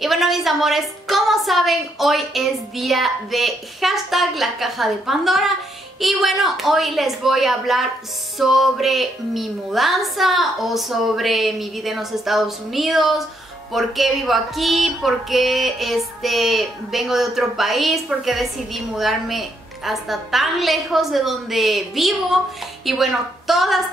Y bueno mis amores, como saben, hoy es día de hashtag la caja de Pandora. Y bueno, hoy les voy a hablar sobre mi mudanza o sobre mi vida en los Estados Unidos por qué vivo aquí, por qué este, vengo de otro país, por qué decidí mudarme hasta tan lejos de donde vivo y bueno, todas,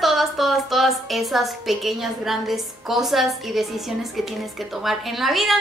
todas, todas, todas esas pequeñas, grandes cosas y decisiones que tienes que tomar en la vida.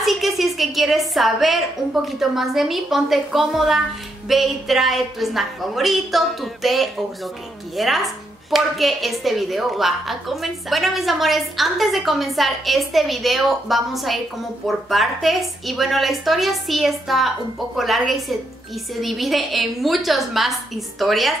Así que si es que quieres saber un poquito más de mí, ponte cómoda, ve y trae tu snack favorito, tu té o lo que quieras porque este video va a comenzar. Bueno mis amores, antes de comenzar este video vamos a ir como por partes y bueno la historia sí está un poco larga y se, y se divide en muchas más historias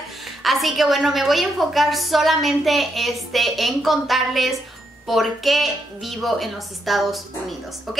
así que bueno me voy a enfocar solamente este, en contarles por qué vivo en los Estados Unidos, ¿ok?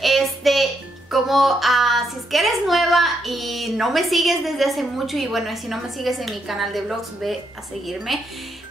Este, como uh, si es que eres nueva y no me sigues desde hace mucho y bueno, si no me sigues en mi canal de vlogs, ve a seguirme.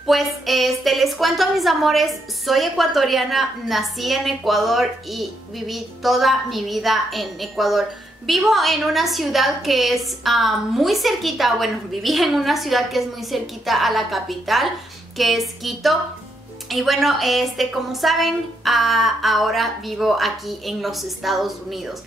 Pues este, les cuento a mis amores, soy ecuatoriana, nací en Ecuador y viví toda mi vida en Ecuador. Vivo en una ciudad que es uh, muy cerquita, bueno, viví en una ciudad que es muy cerquita a la capital, que es Quito. Y bueno, este, como saben, ahora vivo aquí en los Estados Unidos.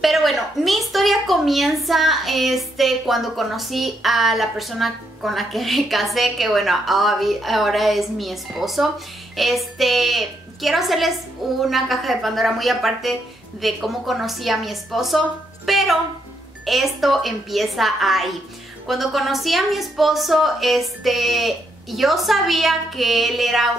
Pero bueno, mi historia comienza este, cuando conocí a la persona con la que me casé, que bueno, ahora es mi esposo. Este, quiero hacerles una caja de Pandora muy aparte de cómo conocí a mi esposo, pero esto empieza ahí. Cuando conocí a mi esposo, este, yo sabía que él era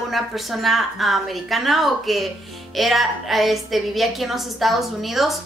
una persona americana o que era, este, vivía aquí en los Estados Unidos,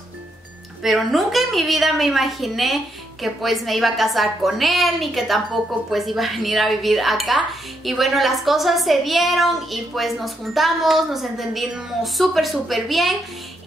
pero nunca en mi vida me imaginé que pues me iba a casar con él ni que tampoco pues iba a venir a vivir acá. Y bueno las cosas se dieron y pues nos juntamos, nos entendimos súper súper bien.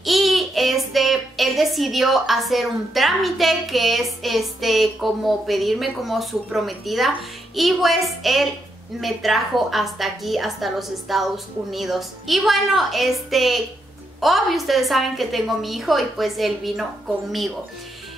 Y este él decidió hacer un trámite que es este como pedirme como su prometida. Y pues él me trajo hasta aquí, hasta los Estados Unidos. Y bueno, este, obvio ustedes saben que tengo mi hijo y pues él vino conmigo.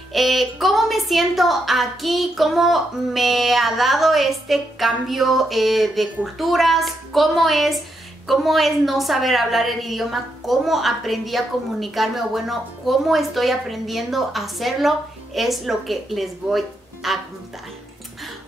Eh, ¿Cómo me siento aquí? ¿Cómo me ha dado este cambio eh, de culturas? ¿Cómo es, ¿Cómo es no saber hablar el idioma? ¿Cómo aprendí a comunicarme? O bueno, ¿cómo estoy aprendiendo a hacerlo? Es lo que les voy a contar.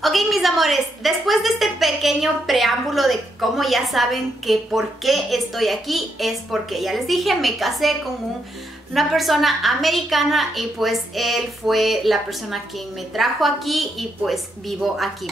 Ok, mis amores, después de este pequeño preámbulo de cómo ya saben que por qué estoy aquí, es porque ya les dije, me casé con una persona americana y pues él fue la persona quien me trajo aquí y pues vivo aquí.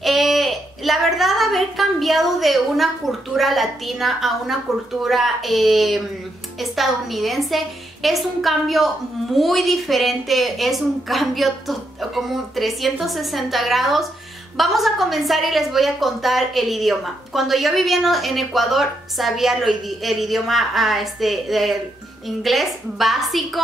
Eh, la verdad, haber cambiado de una cultura latina a una cultura eh, estadounidense es un cambio muy diferente, es un cambio como 360 grados. Vamos a comenzar y les voy a contar el idioma. Cuando yo vivía en Ecuador sabía el idioma ah, este, inglés básico.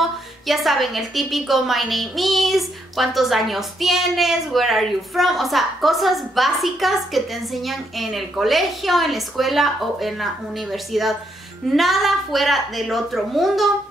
Ya saben, el típico my name is, cuántos años tienes, where are you from. O sea, cosas básicas que te enseñan en el colegio, en la escuela o en la universidad. Nada fuera del otro mundo.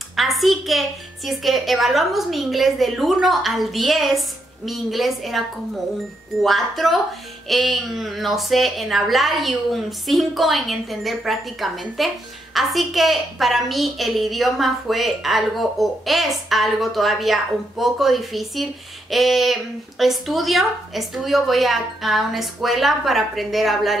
Así que si es que evaluamos mi inglés del 1 al 10, mi inglés era como un 4 en, no sé, en hablar y un 5 en entender prácticamente. Así que para mí el idioma fue algo o es algo todavía un poco difícil. Eh, estudio, estudio, voy a, a una escuela para aprender a hablar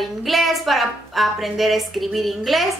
inglés, para aprender a escribir inglés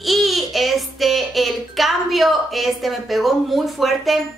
y este, el cambio este, me pegó muy fuerte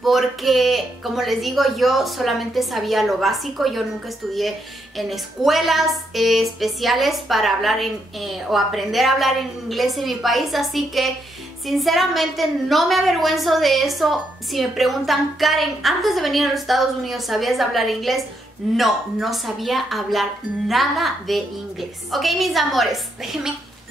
porque como les digo yo solamente sabía lo básico, yo nunca estudié en escuelas eh, especiales para hablar en, eh, o aprender a hablar en inglés en mi país, así que sinceramente no me avergüenzo de eso. Si me preguntan, Karen, antes de venir a los Estados Unidos, ¿sabías hablar inglés? No, no sabía hablar nada de inglés. Ok, mis amores, déjenme,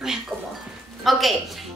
me acomodo. Ok,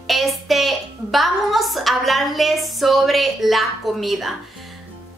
este, vamos a hablarles sobre la comida.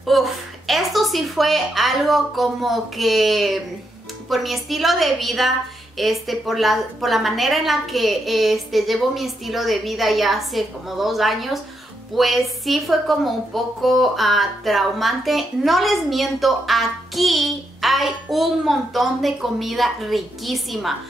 Uf, esto sí fue algo como que por mi estilo de vida este, por, la, por la manera en la que este, llevo mi estilo de vida ya hace como dos años, pues sí fue como un poco uh, traumante. No les miento, aquí hay un montón de comida riquísima.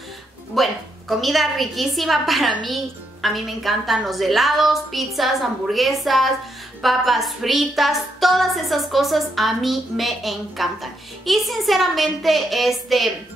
Bueno, comida riquísima para mí. A mí me encantan los helados, pizzas, hamburguesas, papas fritas, todas esas cosas a mí me encantan. Y sinceramente, este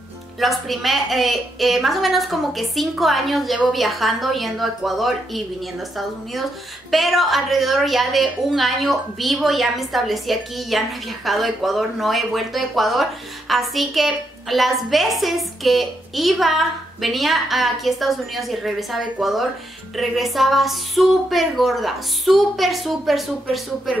los primeros, eh, eh, más o menos como que cinco años llevo viajando, yendo a Ecuador y viniendo a Estados Unidos, pero alrededor ya de un año vivo, ya me establecí aquí, ya no he viajado a Ecuador, no he vuelto a Ecuador, así que las veces que iba, venía aquí a Estados Unidos y regresaba a Ecuador, regresaba súper gorda, súper, súper, súper, súper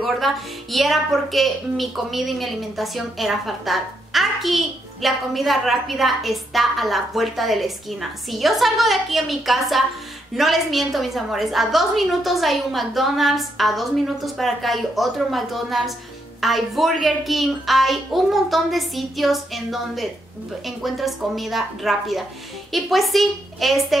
gorda y era porque mi comida y mi alimentación era faltar. Aquí la comida rápida está a la vuelta de la esquina. Si yo salgo de aquí a mi casa, no les miento mis amores, a dos minutos hay un McDonald's, a dos minutos para acá hay otro McDonald's, hay Burger King, hay un montón de sitios en donde encuentras comida rápida. Y pues sí, este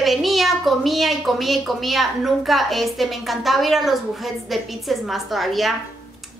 venía, comía y comía y comía, nunca este me encantaba ir a los buffets de pizzas más todavía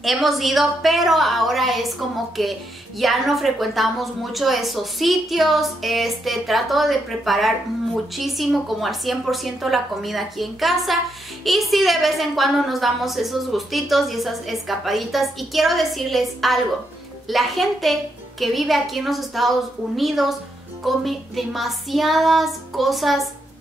hemos ido, pero ahora es como que ya no frecuentamos mucho esos sitios, este, trato de preparar muchísimo, como al 100% la comida aquí en casa. Y sí de vez en cuando nos damos esos gustitos y esas escapaditas. Y quiero decirles algo, la gente que vive aquí en los Estados Unidos come demasiadas cosas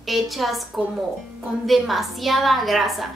hechas como con demasiada grasa.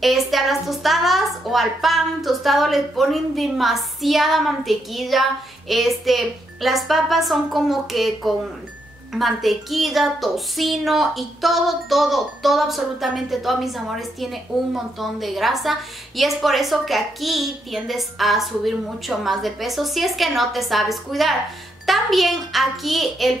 Este, a las tostadas o al pan tostado le ponen demasiada mantequilla. Este, las papas son como que con mantequilla, tocino y todo, todo, todo, absolutamente todos mis amores tiene un montón de grasa y es por eso que aquí tiendes a subir mucho más de peso si es que no te sabes cuidar. También aquí el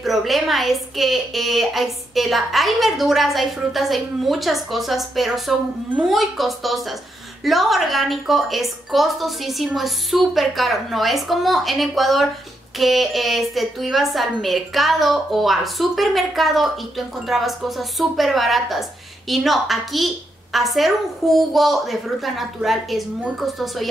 problema es que eh, hay, verduras, hay frutas, hay muchas cosas, pero son muy costosas. Lo orgánico es costosísimo, es súper caro. No es como en Ecuador que este, tú ibas al mercado o al supermercado y tú encontrabas cosas súper baratas. Y no, aquí hacer un jugo de fruta natural es muy costoso y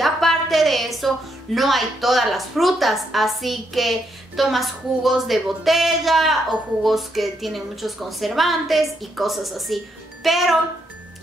aparte de eso no hay todas las frutas así que tomas jugos de botella o jugos que tienen muchos conservantes y cosas así. Pero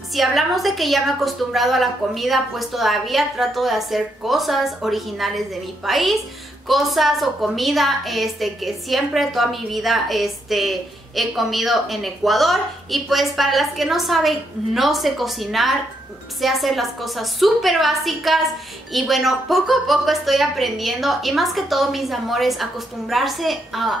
si hablamos de que ya me he acostumbrado a la comida pues todavía trato de hacer cosas originales de mi país cosas o comida este que siempre toda mi vida este he comido en Ecuador. Y pues para las que no saben no sé cocinar sé hacer las cosas súper básicas. Y bueno poco a poco estoy aprendiendo. Y más que todo mis amores acostumbrarse a,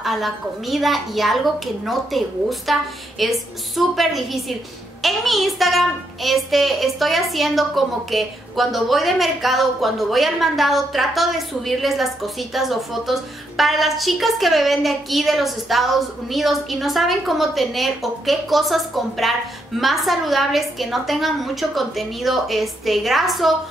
a la comida y algo que no te gusta es súper difícil en mi Instagram este, estoy haciendo como que cuando voy de mercado, cuando voy al mandado, trato de subirles las cositas o fotos para las chicas que me ven de aquí de los Estados Unidos y no saben cómo tener o qué cosas comprar más saludables que no tengan mucho contenido este, graso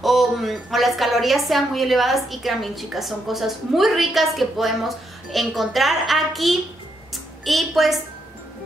o, mm, las calorías sean muy elevadas y créanme chicas, son cosas muy ricas que podemos encontrar aquí. Y pues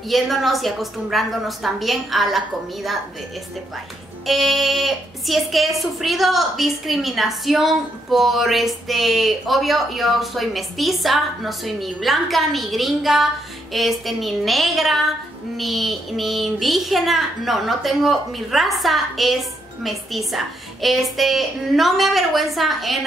yéndonos y acostumbrándonos también a la comida de este país. Eh, si es que he sufrido discriminación por este, obvio yo soy mestiza, no soy ni blanca, ni gringa, este, ni negra, ni, ni indígena, no, no tengo, mi raza es mestiza. Este, no me avergüenza en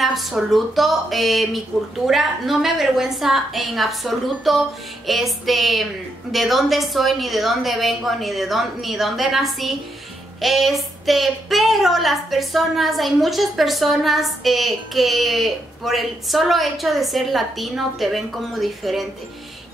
absoluto eh, mi cultura, no me avergüenza en absoluto este, de dónde soy, ni de dónde vengo, ni de dónde, ni dónde nací. Este, pero las personas, hay muchas personas eh, que por el solo hecho de ser latino te ven como diferente.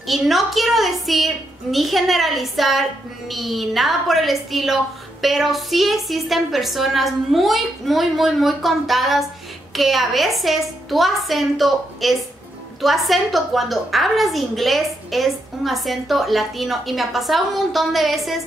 Y no quiero decir ni generalizar ni nada por el estilo, pero sí existen personas muy, muy, muy, muy contadas que a veces tu acento es tu acento cuando hablas de inglés es un acento latino y me ha pasado un montón de veces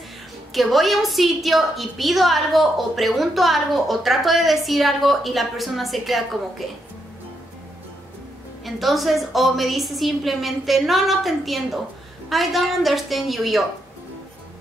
que voy a un sitio y pido algo o pregunto algo o trato de decir algo y la persona se queda como que entonces o me dice simplemente no no te entiendo I don't understand you. Yo,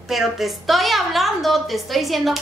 pero te estoy hablando, te estoy diciendo,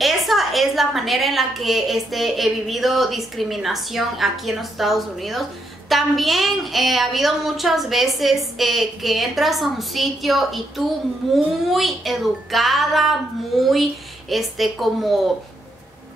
esa es la manera en la que este, he vivido discriminación aquí en los Estados Unidos. También eh, ha habido muchas veces eh, que entras a un sitio y tú muy educada, muy, este, como,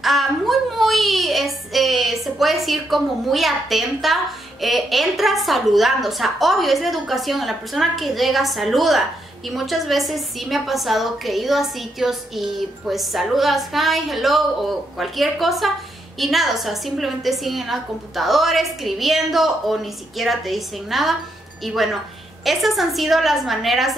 ah, muy, muy, eh, se puede decir como muy atenta, entras saludando, o sea, obvio, es la educación, la persona que llega saluda. Y muchas veces sí me ha pasado que he ido a sitios y pues saludas, hi, hello o cualquier cosa y nada, o sea, simplemente siguen en la computadora escribiendo o ni siquiera te dicen nada. Y bueno, esas han sido las maneras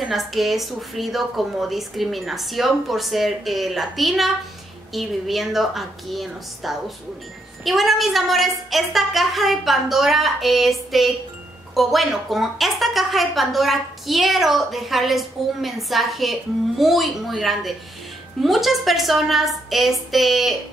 en las que he sufrido como discriminación por ser eh, latina y viviendo aquí en los Estados Unidos. Y bueno, mis amores, esta caja de Pandora, este, bueno, con esta caja de Pandora quiero dejarles un mensaje muy, muy grande. Muchas personas, este,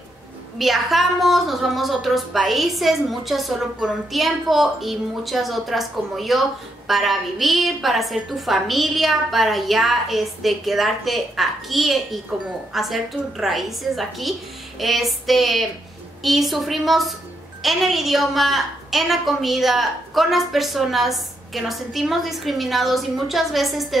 viajamos, nos vamos a otros países, muchas solo por un tiempo y muchas otras como yo para vivir, para hacer tu familia, para ya este, quedarte aquí y como hacer tus raíces aquí. Este, y sufrimos en el idioma, en la comida, con las personas que nos sentimos discriminados y muchas veces te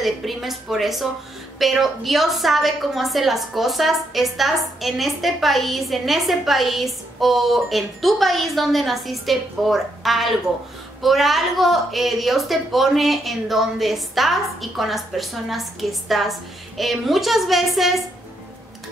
deprimes por eso pero Dios sabe cómo hace las cosas. Estás en este país, en ese país o en tu país donde naciste por algo. Por algo eh, Dios te pone en donde estás y con las personas que estás. Eh, muchas veces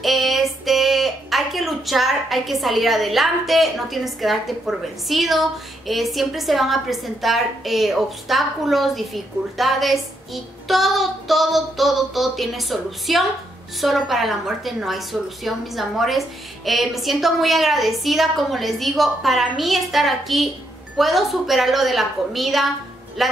este, hay que luchar, hay que salir adelante, no tienes que darte por vencido, eh, siempre se van a presentar eh, obstáculos, dificultades y todo, todo, todo, todo tiene solución. Solo para la muerte no hay solución, mis amores. Eh, me siento muy agradecida, como les digo, para mí estar aquí, puedo superar lo de la comida, la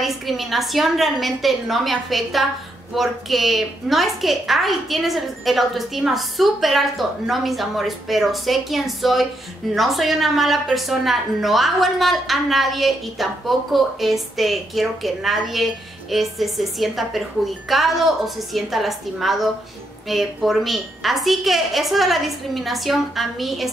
discriminación realmente no me afecta porque no es que, ay, tienes el, autoestima súper alto, no mis amores, pero sé quién soy, no soy una mala persona, no hago el mal a nadie y tampoco este, quiero que nadie este, se sienta perjudicado o se sienta lastimado eh, por mí. Así que eso de la discriminación a mí es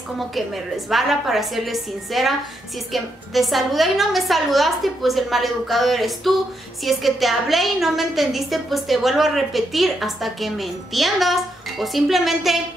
como que me resbala para serles sincera. Si es que te saludé y no me saludaste, pues el mal educado eres tú. Si es que te hablé y no me entendiste, pues te vuelvo a repetir hasta que me entiendas. O simplemente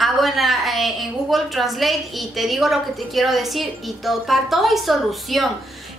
hago en, eh, en Google Translate y te digo lo que te quiero decir y todo, para todo hay solución.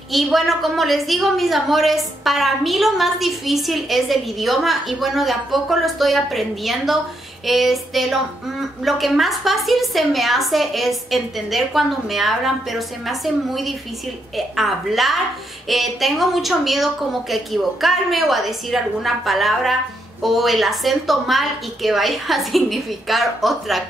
Y bueno, como les digo, mis amores, para mí lo más difícil es el idioma y bueno, de a poco lo estoy aprendiendo. Este, lo, mm, lo, que más fácil se me hace es entender cuando me hablan, pero se me hace muy difícil eh, hablar. Eh, tengo mucho miedo como que equivocarme o a decir alguna palabra o el acento mal y que vaya a significar otra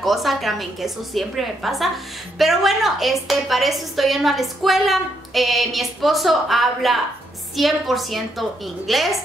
cosa, créanme que eso siempre me pasa. Pero bueno, este, para eso estoy yendo a la escuela. Eh, mi esposo habla 100% inglés,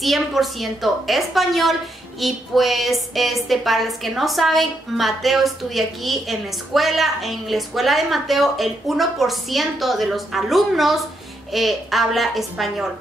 100% español y pues este para los que no saben, Mateo estudia aquí en la escuela. En la escuela de Mateo el 1% de los alumnos eh, habla español.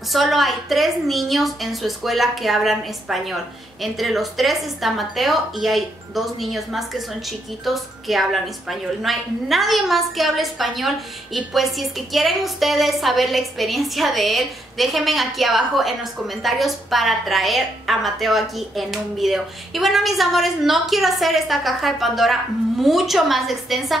Solo hay tres niños en su escuela que hablan español. Entre los tres está Mateo y hay dos niños más que son chiquitos que hablan español. No hay nadie más que hable español y pues si es que quieren ustedes saber la experiencia de él, déjenme aquí abajo en los comentarios para traer a Mateo aquí en un video. Y bueno mis amores, no quiero hacer esta caja de Pandora mucho más extensa.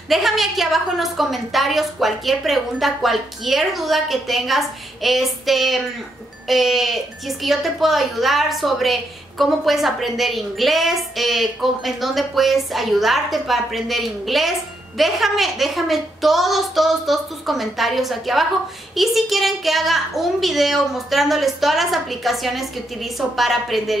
Déjame aquí abajo en los comentarios cualquier pregunta, cualquier duda que tengas. Este, eh, si es que yo te puedo ayudar sobre cómo puedes aprender inglés, eh, en dónde puedes ayudarte para aprender inglés. Déjame, déjame todos, todos, todos tus comentarios aquí abajo. Y si quieren que haga un video mostrándoles todas las aplicaciones que utilizo para aprender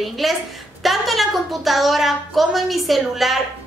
inglés, tanto en la computadora como en mi celular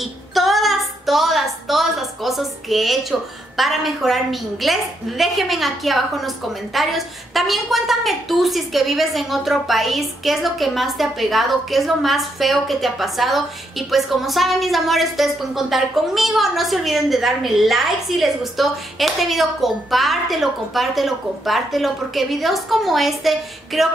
y todas, todas, todas las cosas que he hecho para mejorar mi inglés, déjenme aquí abajo en los comentarios. También cuéntame tú si es que vives en otro país, qué es lo que más te ha pegado, qué es lo más feo que te ha pasado. Y pues como saben mis amores, ustedes pueden contar conmigo. No se olviden de darme like si les gustó este video, compártelo, compártelo, compártelo, porque videos como este creo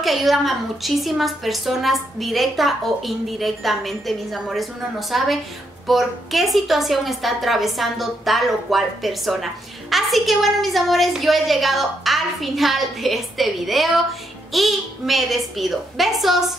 que ayudan a muchísimas personas directa o indirectamente, mis amores. Uno no sabe por qué situación está atravesando tal o cual persona. Así que bueno mis amores, yo he llegado al final de este video y me despido. Besos.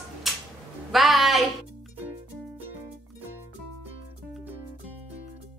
Bye.